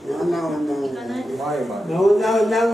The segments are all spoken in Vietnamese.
No, no, no. No, no, no, no, no, no, no,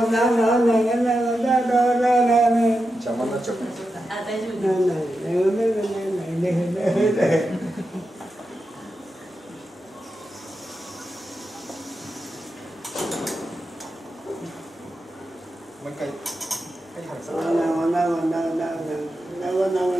no, no, no, no, no. Chẳng mất chụp. À, đây rồi. No, no, no, no, no, no, no, no. Mấy cây cây hàng sao? No, no, no, no, no, no, no, no, no, no, no, no,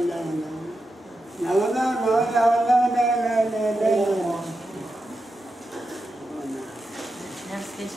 no, no, no, no, no, 嗯。